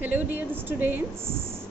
Hello, dear students.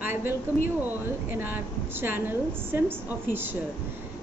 I welcome you all in our channel Sims Official.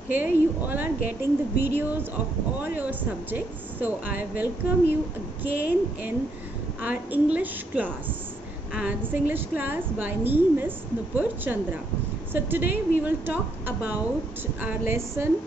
Here, you all are getting the videos of all your subjects. So, I welcome you again in our English class. And this English class by me, Miss Nupur Chandra. So, today we will talk about our lesson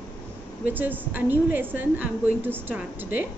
which is a new lesson i'm going to start today.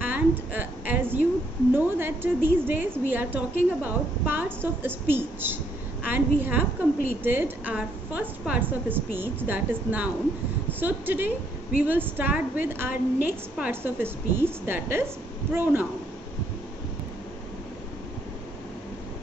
And uh, as you know that uh, these days we are talking about parts of speech. And we have completed our first parts of speech that is noun. So today we will start with our next parts of speech that is pronoun.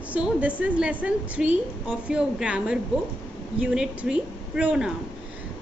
So this is lesson 3 of your grammar book unit 3 pronoun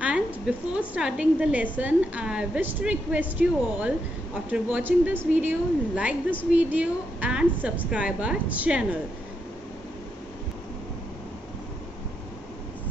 and before starting the lesson I wish to request you all after watching this video like this video and subscribe our channel.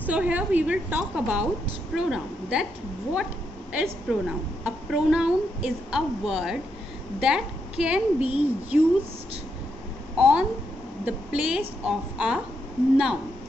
So here we will talk about pronoun. That what is pronoun? A pronoun is a word that can be used on the place of a noun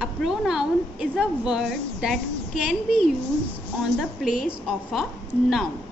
a pronoun is a word that can be used on the place of a noun.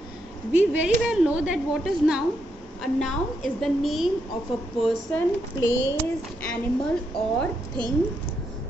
We very well know that what is noun? A noun is the name of a person place animal or thing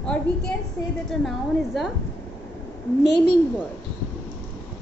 or we can say that a noun is a naming word.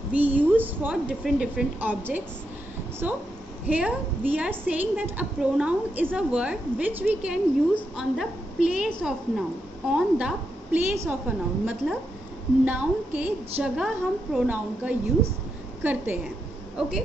We use for different different objects. So here we are saying that a pronoun is a word which we can use on the place of noun on the place of a noun मतलब noun के जगह हम pronoun का use करते हैं okay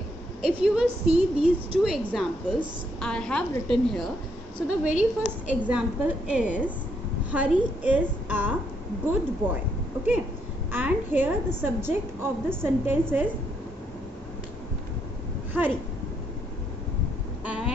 if you will see these two examples I have written here so the very first example is Hari is a good boy okay and here the subject of the sentence is Hari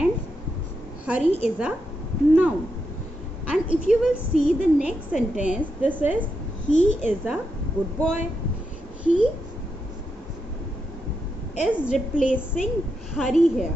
and Hari is a noun. And if you will see the next sentence this is he is a good boy. He is replacing Hari here.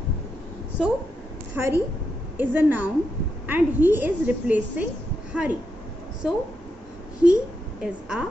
So Hari is a noun and he is replacing Hari. So he is a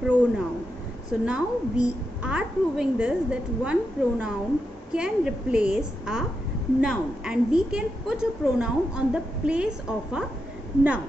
pronoun. So now we are proving this that one pronoun can replace a noun, and we can put a pronoun on the place of a noun,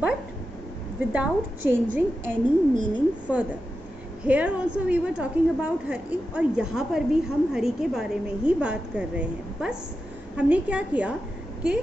but without changing any meaning further. Here also we were talking about Hari और यहाँ पर भी हम हरी के बारे में ही बात कर रहे हैं। बस हमने क्या किया कि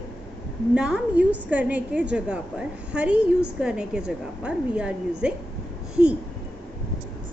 नाम यूज़ करने के जगह पर हरी यूज़ करने के जगह पर we are using he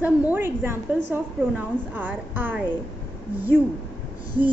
some more examples of pronouns are I you he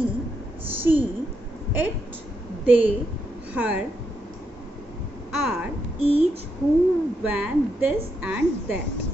she, it, they, her, are, each, who, when, this and that.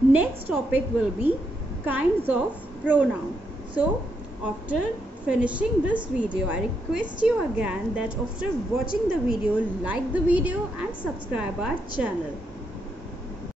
Next topic will be kinds of pronoun. So after finishing this video, I request you again that after watching the video, like the video and subscribe our channel.